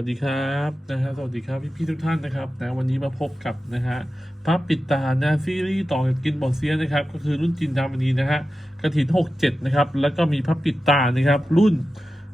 วัสดีครับนะฮะสวัสดีครับพี่พี่ๆทุกท่านนะครับนะวันนี้มาพบกับนะฮะพระปิดตานะซีรีส์ต่อจากกินบอเซียนะครับ ก็คือรุ่นจินดามณีนะฮะกระถินหกเจ็ดนะครับ แล้วก็มีพระปิดตานะครับ รุ่น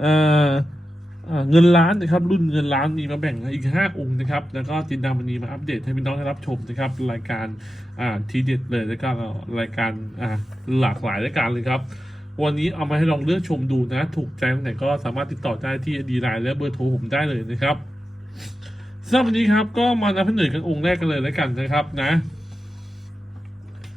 เอ่อเงินล้านนะครับ รุ่นเงินล้านมีมาแบ่งอีกห้าองค์นะครับ แล้วก็จินดามณีมาอัปเดตให้พี่น้องได้รับชมนะครับ รายการอ่าทีเด็ดเลยแล้วก็รายการอ่าหลากหลายรายการเลยครับ วันนี้เอามาให้ลองเลือกชมดูนะ ถูกใจตรงไหนก็สามารถติดต่อได้ที่ดีไลน์และเบอร์โทรผมได้เลยนะครับสำหรับวันนี้ครับก็มานำเสนอกันองค์แรกกันเลยแล้วกันนะครับนะ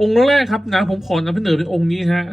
องค์แรกครับนะ ผมขอนำเสนอเป็นองค์นี้ฮะ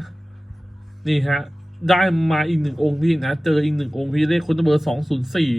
นี่ฮะได้มาอีกหนึ่งองค์พี่นะ เจออีกหนึ่งองค์พี่เลขคุณเบอร์สองศูนย์สี่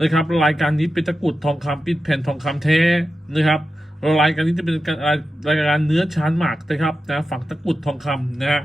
นะครับ รายการนี้เป็นตะกุดทองคำปิดแผ่นทองคำแท้นะครับ รายการนี้จะเป็นการรายการเนื้อชานหมากนะครับนะฝังตะกุดทองคำนะฮะ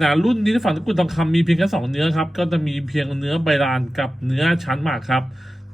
นะรุ่นนี้ฝังตะกุดทองคำมีเพียงแค่สองเนื้อครับ ก็จะมีเพียงเนื้อใบลานกับเนื้อชานหมากครับ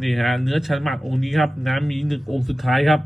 นี่ฮะเนื้อชานหมากองค์นี้ครับนะมีหนึ่งองค์สุดท้ายครับ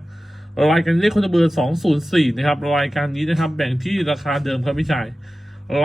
รายการเลขคนเบอร์สองศูนย์สี่นะครับรายการนี้นะครับแบ่งที่ราคาเดิมครับพี่ชาย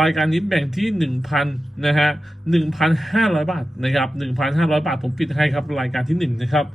รายการนี้แบ่งที่หนึ่งพันนะฮะหนึ่งพันห้าร้อยบาทนะครับหนึ่งพันห้าร้อยบาทผมปิดให้ครับรายการที่หนึ่งนะครับ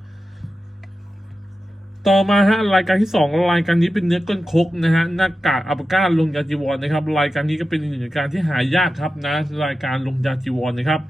ต่อมาฮะรายการที่สองรายการนี้เป็นเนื้อก้นคกนะฮะหน้ากากอัปก้าลงยาจีวรนะครับรายการนี้ก็เป็นอีกหนึ่งรายการที่หายากครับนะรายการลงยาจีวรนะครับ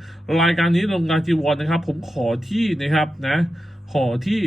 รายการนี้ลงยาจีวรนะครับ ผมขอที่นะครับนะขอที่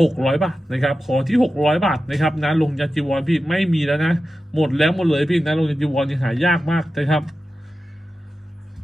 หกร้อยบาทนะครับ ขอที่หกร้อยบาทนะครับนะลงยาจีวรพี่ไม่มีแล้วนะ หมดแล้วหมดเลยพี่นะลงยาจีวรนี่หายากมากนะครับ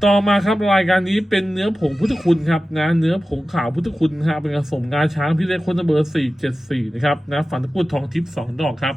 ต่อมาครับรายการนี้เป็นเนื้อผงพุทธคุณครับนะเนื้อผงขาวพุทธคุณนะครับเป็นผสมงาช้างพี่เล็กคนเบอร์สี่เจ็ดสี่นะครับนะฝันตะกุดทองทิพย์สองดอกครับ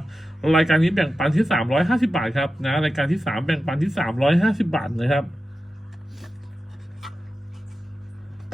รายการนี้แบ่งปันที่สามร้อยห้าสิบาทครับนะรายการที่สามแบ่งปันที่สามร้อยห้าสิบาทนะครับ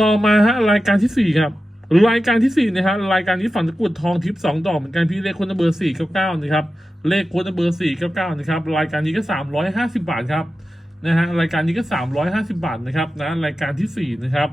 ต่อมาฮะรายการที่สี่ครับรายการที่สี่นะครับรายการนี้ฝันตะกุดทองทิพย์สองดอกเหมือนกันพี่เลขคนเบอร์สี่เก้าเก้านะครับเลขคนเบอร์สี่เก้าเก้านะครับรายการนี้ก็สามร้อยห้าสิบาทครับ นะฮะรายการนี้ก็สามร้อยห้าสิบาทนะครับนะรายการที่สี่นะครับ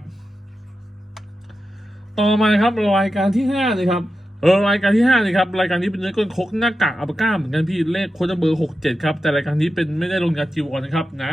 ต่อมาครับรายการที่ห้านะครับเออรายการที่ห้านะครับรายการนี้เป็นเนื้อก้นคกหน้ากากอัปก้าเหมือนกันพี่เลขโคดเบอร์หกเจ็ดครับแต่รายการนี้เป็นไม่ได้ลงยาจีวรนะครับนะ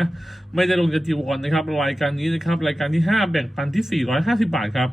ไม่ได้ลงยาจีวรนนะครับรายการนี้นะครับรายการที่ห้าแบ่งปันที่สี่ร้อยห้าสิบาทครับ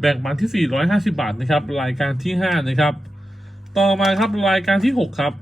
แบ่งปันที่สี่ร้อยห้าสิบาทนะครับรายการที่ห้านะครับต่อมาครับรายการที่หกครับ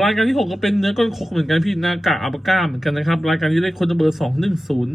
รายการที่หกก็เป็นเนื้อก้อนคกเหมือนกันพี่หน้ากากอัปก้าเหมือนกันนะครับ รายการนี้เลขคดเบอร์สองหนึ่งศูนย์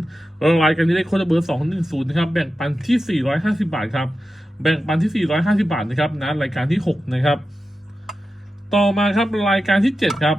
รายการนี้เลขคดเบอร์สองหนึ่งศูนย์นะครับแบ่งปันที่สี่ร้อยห้าสิบาทครับแบ่งปันที่450บาทนะครับนะรายการที่6นะครับ ต่อมาครับรายการที่7ครับ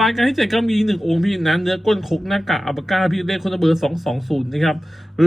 รายการที่ 7 ก็มีหนึ่งองค์พี่นะเนื้อก้นคกหน้ากากอัปก้าพี่เลขคนเบอร์ 220 นะครับ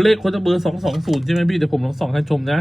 เลขคนเบอร์ 220 ใช่ไหมพี่ เดี๋ยวผมลองส่องให้ชมนะ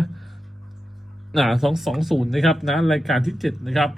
อ่า220นะครับนะรายการที่7นะครับ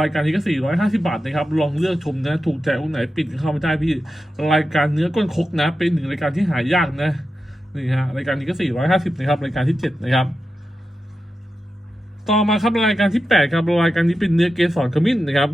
รายการนี้ก็450บาทนะครับลองเลือกชมนะถูกใจองค์ไหนปิดเข้าไม่ได้พี่ รายการเนื้อก้นคกนะ เป็นหนึ่งรายการที่หายากนะนี่ฮะรายการนี้ก็450นะครับรายการที่7นะครับต่อมาครับรายการที่8ครับรายการนี้เป็นเนื้อเกสรขมิ้นนะครับ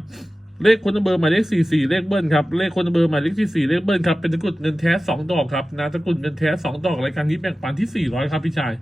เลขคนเบอร์หมายเลข44เลขเบิ้ลครับเลขคนเบอร์หมายเลขที่4เลขเบิ้ลครับเป็นตะกรุดเงินแท้2ดอกครับนะตะกรุดเงินแท้2ดอกรายการนี้แบ่งปันที่400ครับพี่ชาย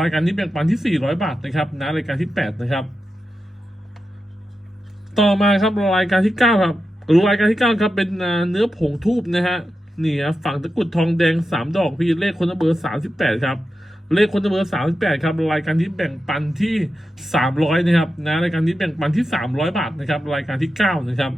รายการนี้แบ่งปันที่ 400 บาทนะครับนะรายการที่ 8 นะครับ ต่อมาครับรายการที่ 9 ครับรายการที่ 9 ครับ เป็นเนื้อผงทูบนะฮะนี่ครับฝั่งตะกุดทองแดงสามดอกพี่เลขคนละเบอร์สามสิบแปดครับ เลขคนละเบอร์สามสิบแปดครับรายการที่แบ่งปันที่สามร้อยนะครับนะรายการนี้แบ่งปันที่สามร้อยบาทนะครับ รายการที่เก้านะครับ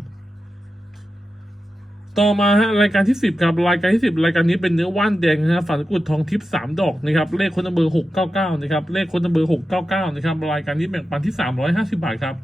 ต่อมาฮะรายการที่สิบครับรายการที่สิบรายการนี้เป็นเนื้อว่านแดงนะฮะฝันกุดทองทิพย์สามดอกนะครับเลขคนละเบอร์หกเก้าเก้านะครับเลขคนละเบอร์หกเก้าเก้านะครับรายการนี้แบ่งปันที่สามร้อยห้าสิบาทครับ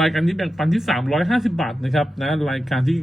รายการนี้แบ่งปันที่350บาทนะครับนะรายการที่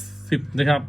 10นะครับ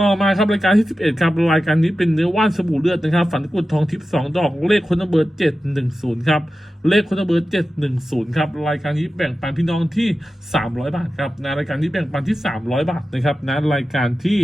ต่อมาครับรายการที่ 11 ครับรายการนี้เป็นเนื้อว่านสบู่เลือดนะครับ ฝันกุดทองทิพย์2ดอกเลขคนเบอร์710 ครับ เลขคนเบอร์710 ครับ รายการนี้แบ่งปันพี่น้องที่ 300 บาทครับนะรายการนี้แบ่งปันที่ 300 บาทนะครับนะรายการที่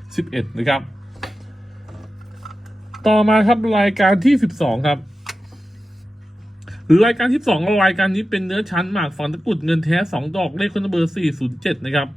11 นะครับ ต่อมาครับรายการที่ 12 ครับ รายการที่สองรายการนี้เป็นเนื้อชั้นหมากฝังตะกุดเงินแท้สองดอกเลขคนเบอร์สี่ศูนย์เจ็ดนะครับ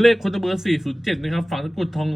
เลขคนเบอร์สี่ศูนย์เจ็ดนะครับฝังตะกุดทอง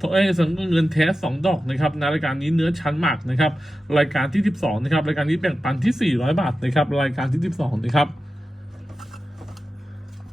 ทองเอ้สังเงินแท้สองดอกนะครับในรายการนี้เนื้อชั้นหมากนะครับรายการที่สิบสองนะครับรายการนี้แบ่งปันที่สี่ร้อยบาทนะครับรายการที่สิบสองนะครับ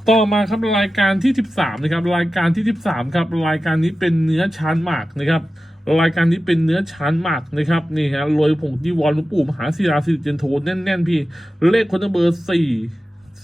ต่อมาครับรายการที่ 13 นะครับ รายการที่ 13 ครับ รายการนี้เป็นเนื้อชานหมากนะครับ รายการนี้เป็นเนื้อชานมากนะครับนี่ฮะโรยผงจีวรหลวงปู่มหาศิลาสิริเจนโทแน่นๆพี่ เลขคนเบอร์สี่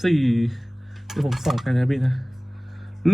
สี่เดี๋ยวผมส่องกันนะพี่นะ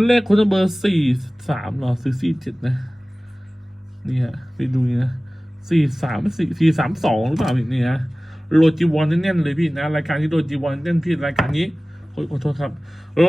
เลขคนเบอร์สี่สามหรอสี่สี่เจ็ดนะนี่ฮะไปดูนี่นะสี่สามสี่สี่สามสองหรือเปล่าพี่นี่ฮะโรจีวอนแน่นๆเลยพี่นะ รายการนี้โรจีวอนแน่นพี่รายการนี้ ขอขอโทษครับ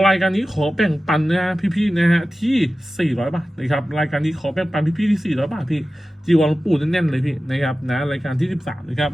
รายการนี้ขอแบ่งปันนะพี่ๆนะฮะที่ 400 บาทนะครับรายการนี้ขอแบ่งปันพี่ๆที่ 400 บาทพี่จีวรหลวงปู่แน่นๆเลยพี่นะครับนะรายการที่ 13 นะครับ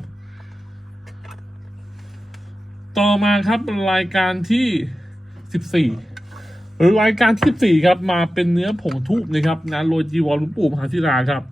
ต่อมาครับรายการที่ 14รายการที่14ครับมาเป็นเนื้อผงทูบนะครับนะโรยจีวรหลวงปู่มหาศิลาครับ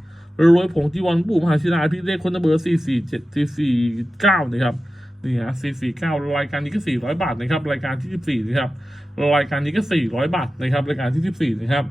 โรยผงจีวรหลวงปู่มหาศิลาพี่เลขคนเบอร์44749นะครับ นี่ฮะ449รายการนี้ก็400บาทนะครับ รายการที่14นะครับ รายการนี้ก็400บาทนะครับ รายการที่14นะครับ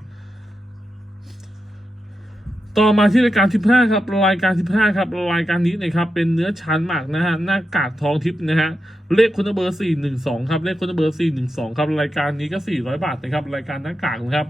ต่อมาที่รายการที่5ครับ รายการที่5ครับ รายการนี้นะครับ เป็นเนื้อชั้นหมากนะฮะ หน้ากากทองทิพย์นะฮะ เลขคนเบอร์412ครับ เลขคนเบอร์412ครับ รายการนี้ก็400บาทนะครับ รายการหน้ากากนะครับ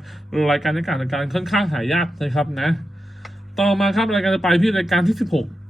รายการหน้ากากรายการค่อนข้างหายากนะครับนะ ต่อมาครับรายการจะไปที่รายการที่16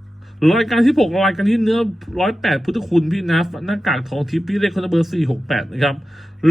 รายการที่6รายการที่เนื้อ108พุทธคุณพี่นะหน้ากากทองทิพย์พี่เลขคนเบอร์468นะครับ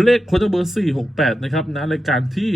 เลขคนเบอร์468นะครับนะรายการที่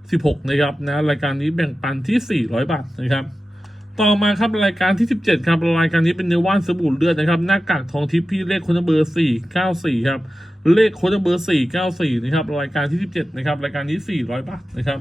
16นะครับนะรายการนี้แบ่งปันที่400บาทนะครับ ต่อมาครับรายการที่17ครับรายการนี้เป็นเนื้อว่านสบู่เลือดนะครับหน้ากากทองทิพย์พี่เลขคนเบอร์494ครับเลขคนเบอร์494นะครับรายการที่17นะครับรายการนี้400บาทนะครับ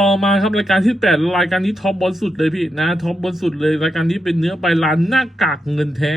ต่อมาครับรายการที่8รายการนี้ท็อปบนสุดเลยพี่นะท็อปบนสุดเลยรายการนี้เป็นเนื้อใบลานหน้ากากเงินแท้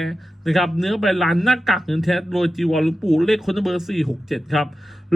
นะครับเนื้อใบลานหน้ากากเงินแท้โดยจีวรหลวงปู่เลขคนเบอร์467ครับ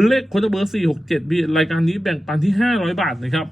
เลขคนเบอร์467พี่รายการนี้แบ่งปันที่500บาทนะครับ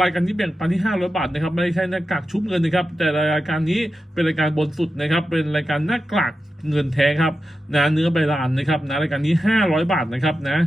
รายการนี้แบ่งปันที่ 500 บาทนะครับไม่ใช่หน้ากากชุบเงินนะครับ แต่รายการนี้เป็นรายการบนสุดนะครับ เป็นรายการหน้ากากเงินแท้ครับนะเนื้อใบลานนะครับนะรายการนี้ 500 บาทนะครับนะ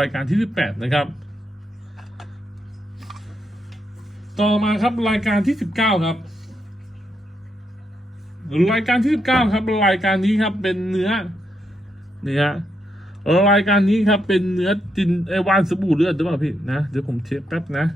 รายการที่ 18 นะครับ ต่อมาครับรายการที่19ครับ รายการที่19ครับ รายการนี้ครับเป็นเนื้อนี่ฮะรายการนี้ครับเป็นเนื้อจินไอวานสบู่เลือดหรือเปล่าพี่นะเดี๋ยวผมเช็คแป๊บนะ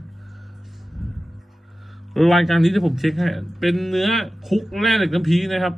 รายการนี้ที่ผมเช็คให้ เป็นเนื้อคุกแร่เหล็กน้ำพีนะครับ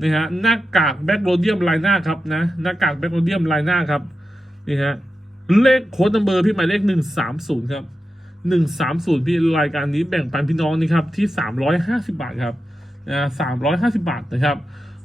นี่ฮะหน้ากากแบคโรเดียมลายหน้าครับนะหน้ากากแบคโรเดียมลายหน้าครับนี่ฮะเลขโค้ดนัมเบอร์พี่หมายเลขหนึ่งสามศูนย์ครับ หนึ่งสามศูนย์พี่รายการนี้แบ่งปันพี่น้องนี่ครับที่สามร้อยห้าสิบาทครับนะสามร้อยห้าสิบาทนะครับ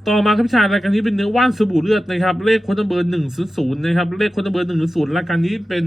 ต่อมาครับพี่ชายรายการนี้เป็นเนื้อว่านสบู่เลือดนะครับเลขคนเบอร์หนึ่งศูนย์ศูนย์นะครับเลขคนเบอร์หนึ่งศูนย์รายการนี้เป็น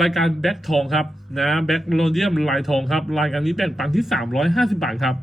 รายการแบ็คทองครับนะแบ็คโลเดียมลายทองครับรายการนี้แบ่งปันที่สามร้อยห้าสิบาทครับ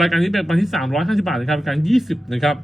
รายการนี้แบ่งปันที่สามร้อยห้าสิบาทนะครับการยี่สิบนะครับ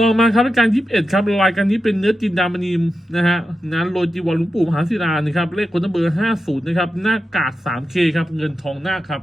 ต่อมาครับรายการยี่สิบเอ็ดครับรายการนี้เป็นเนื้อจินดามณีนะฮะนโรจีวรหลวงปู่มหาศิลานะครับเลขคนเบอร์ห้าศูนย์นะครับหน้ากากสามเคครับเงินทองหน้าครับ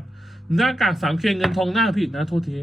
หน้ากากสามเคเงินทองหน้าผิดนะโทษที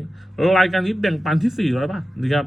รายการนี้แบ่งปันที่สี่ร้อยบาทนะครับ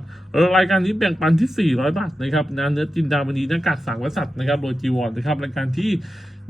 รายการนี้แบ่งปันที่สี่ร้อยบาทนะครับนเนื้อจินดามณีหน้ากากสังวสัตว์นะครับโรจีวรนะครับรายการที่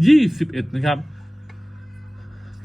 ยี่สิบเอ็ดนะครับ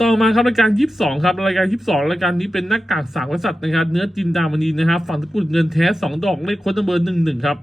ต่อมาครับรายการ 22 ครับรายการ 22 รายการนี้เป็นหน้ากากสางวสัตว์นะครับ เนื้อจินดามณีนะครับฝั่งตะกุดเงินแท้ 2 ดอกเลขคนเบอร์11ครับ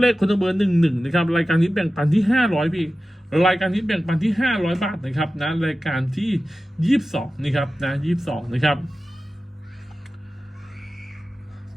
เลขคนเบอร์11นะครับรายการนี้แบ่งปันที่ 500พี่รายการนี้แบ่งปันที่ 500 บาทนะครับนะรายการที่ 22นี่ครับนะ22 นะครับ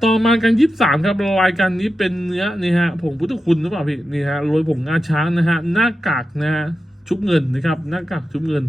ต่อมากัน23ครับรายการนี้เป็นเนื้อนี่ฮะผงพุทธคุณหรือเปล่าพี่นี่ฮะโรยผงงาช้างนะฮะหน้ากากนะฮะ ชุบเงินนะครับหน้ากากชุบเงิน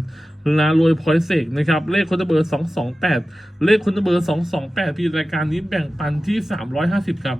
ลาโรยพอยเซกนะครับ เลขคนเบอร์สองสองแปดเลขคนเบอร์สองสองแปดพี่รายการนี้แบ่งปันที่สามร้อยห้าสิบครับ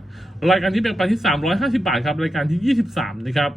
รายการนี้แบ่งปันที่สามร้อยห้าสิบาทครับ รายการที่ยี่สิบสามนะครับ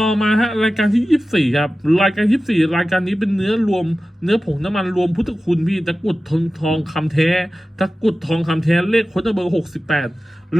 ต่อมาฮะรายการที่ยี่สี่ครับ รายการยี่สี่รายการนี้เป็นเนื้อรวม เนื้อผงน้ำมันรวมพุทธคุณพี่ตะกุดทองทองคำแท้ตะกุดทองคำแท้เลขคนเบอร์หกสิบแปด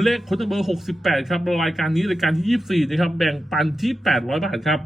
เลขคนเบอร์หกสิบแปดครับ รายการนี้รายการที่ยี่สี่นะครับ แบ่งปันที่แปดร้อยบาทครับ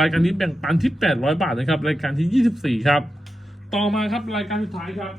รายการนี้แบ่งปันที่ 800 บาทนะครับ รายการที่ 24 ครับ ต่อมาครับรายการสุดท้ายครับ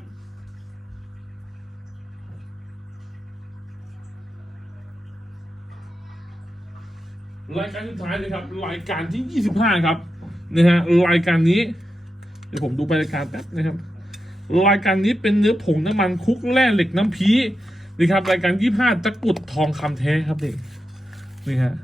รายการสุดท้ายเลยครับ รายการที่ 25 ครับนะฮะรายการนี้ เดี๋ยวผมดูไปรายการแป๊บนะครับ รายการนี้เป็นเนื้อผงน้ำมันคุกแร่เหล็กน้ำพีนี่ครับ รายการ 25 ตะกรุดทองคำแท้ครับนี่นี่ฮะ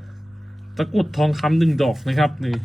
ตะกรุดทองคำหนึ่งดอกนะครับนี่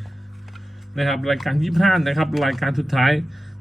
นะครับ รายการยี่ห้านะครับ รายการสุดท้าย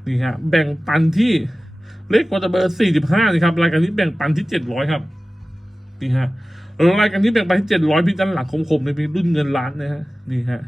นี่ฮะแบ่งปันที่เลขกกว่าจเบอร์สี่สิบห้านะครับ รายการนี้แบ่งปันที่เจ็ดร้อยครับนี่ฮะ รายการนี้แบ่งปันที่เจ็ดร้อยพี่ด้านหลังคมๆในพี่รุ่นเงินล้านนะฮะนี่ฮะ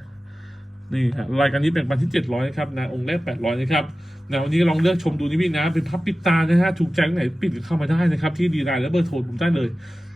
นี่ฮะรายการนี้แบ่งปันที่เจ็ดร้อยครับนะองค์แรกแปดร้อยนะครับนะวันนี้ลองเลือกชมดูนี่พี่นะ เป็นพับปิดตานะฮะถูกใจตรงไหนปิดเข้ามาได้นะครับ ที่ดีไลน์และเบอร์โทรผมได้เลย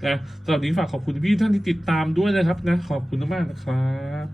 นะสำหรับนนี้ฝากขอบคุณพี่ท่านที่ติดตามด้วยนะครับนะขอบคุณมากนะครับ